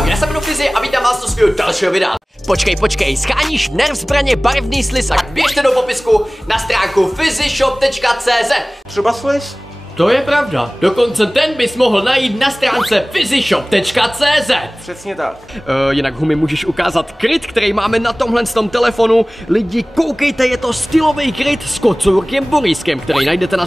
Čau, já jsem Minu Fizi a vítám vás do svého dalšího videa. Počkej, počkej, scháníš nerv zbraně barevný slis, tak běžte do popisku na stránku phyzishop.cz Třeba slis? To je pravda. Dokonce ten bys mohl najít na stránce phyzishop.cz. Přesně tak. Uh, jinak Humi můžeš ukázat kryt, který máme na tomhle tom telefonu. Lidi, koukejte, je to stylový kryt s kocůrkem Boriskem, který najdete na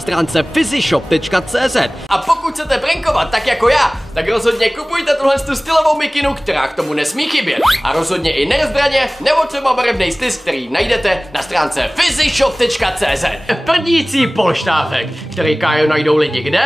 stránce phyzishop.cz. A pokud chcete prankovat tak jako já, tak rozhodně kupujte tuhle tu stylovou mikinu, která k tomu nesmí chybět. A rozhodně i nerv zbraně nebo třeba barevný stis, který najdete na stránce phyzishop.cz. Prdící polštáfek, který Kájo najdou lidi kde?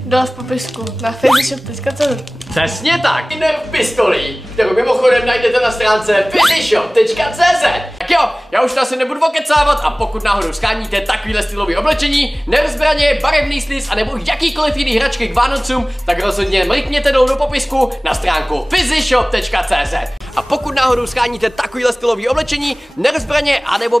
Dole v popisku na phyzishop.cz Přesně tak, nerv pistolí, kterou mimochodem najdete na stránce phyzishop.cz. Tak jo, já už to asi nebudu okecávat a pokud náhodou skáníte takovýhle stylový oblečení, nerv zbraně, barevný slis a nebo jakýkoliv jiný hračky k Vánocům, tak rozhodně mrkněte dolů do popisku na stránku phyzishop.cz. A pokud náhodou scháníte takovýhle stylový oblečení, nerv zbraně a nebo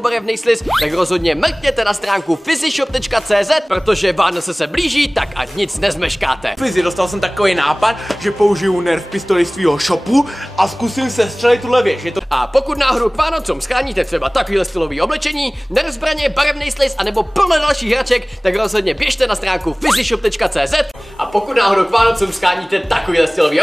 barevný slis, tak rozhodně mrkněte na stránku phyzishop.cz, protože Vánoce se blíží, tak ať nic nezmeškáte. Fizi, dostal jsem takový nápad, že použiju nerv pistoli z tvýho shopu a zkusím se střelit tuhle věž. Je to A pokud náhodou k Vánocům scháníte třeba takovýhle stylový oblečení, nerv zbraně, barevný slis a nebo plno dalších hraček, tak rozhodně běžte na stránku phyzishop.cz a pokud náhodou k Vánocům scháníte takovýhle stylový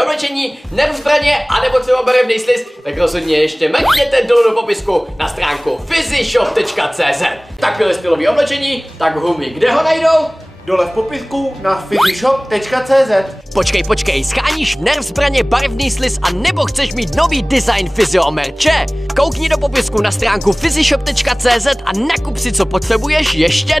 oblečení, nerv zbraně a nebo třeba barevný slis, tak rozhodně ještě mrkněte dolů do popisku na stránku phyzishop.cz Takovýhle stylový oblečení, tak humi, kde ho najdou? dole v popisku na phyzishop.cz Počkej, počkej, scháníš nerv zbraně, barevný slis a nebo chceš mít nový design fyzio merče? Koukni do popisku na stránku phyzishop.cz a nakup si, co potřebuješ ještě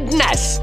dnes.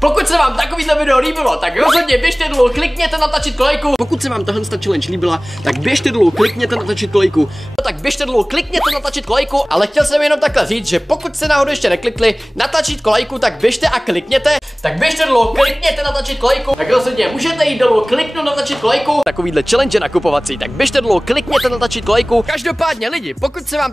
Pokud se vám takovýhle video líbilo, tak rozhodně běžte dolů, klikněte na tlačítko lajku. Pokud se vám tahle ta challenge líbila, tak běžte dolů, klikněte na tlačítko lajku. No tak běžte dolů, klikněte na tlačítko lajku, ale chtěl jsem jenom takhle říct, že pokud se náhodou ještě neklikli na tlačítko lajku, tak běžte a klikněte. Tak běžte dolů, klikněte na tlačítko lajku, tak rozhodně můžete jít dolů, kliknout na tlačítko lajku. Takovýhle challenge nakupovací, tak běžte dolů, klikněte na tlačítko lajku. Každopádně lidi, pokud se vám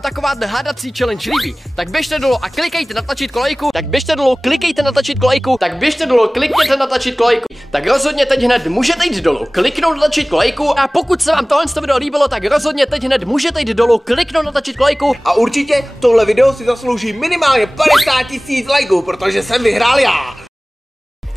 takováhle hádací challenge líbí, tak běžte dolů a klikejte na tlačítko lajku. Tak běžte dolů, klikejte na tlačítko lajku. Tak běžte dolů, klikněte na tlačítko lajku. Tak rozhodně teď hned můžete jít dolů, kliknout na tlačítko lajku a pokud se vám tohle video líbilo, tak rozhodně teď hned můžete jít dolů, kliknout na tlačítko lajku A určitě tohle video si zaslouží minimálně 50 tisíc lajků, protože jsem vyhrál já.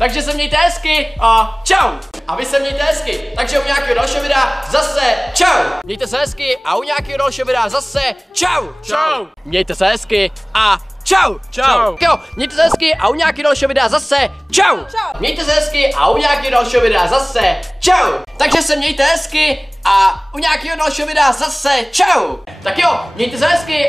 Takže se mějte hezky a čau! A vy se mějte hezky, takže u nějakého dalšího videa zase čau! Mějte se hezky a u nějakého dalšího videa zase čau! Čau. Mějte se hezky a čau! Čau. Jo, mějte se hezky a u nějakého dalšího videa zase čau! Čau. Mějte se hezky a u nějakého dalšího videa zase čau! Takže se mějte hezky a u nějakého dalšího videa zase čau! Tak jo, mějte se hezky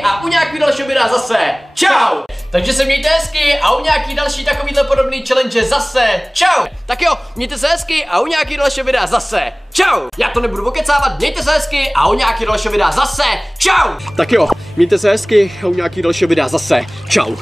a u nějakého dalšího videa zase čau! Takže se mějte hezky a u nějaký další takovýhle podobný challenge zase čau! Tak jo, mějte se hezky a u nějaký další videa zase čau! Já to nebudu okecávat, mějte se hezky a u nějaký další videa zase čau! Tak jo, mějte se hezky a u nějaký dalšího videa zase. Čau.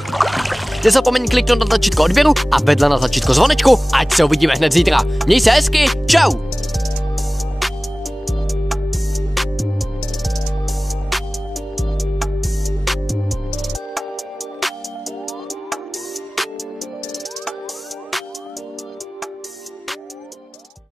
Nezapomeň kliknout na tlačítko odběru a vedle na tlačítko zvonečku, ať se uvidíme hned zítra. Měj se hezky, čau!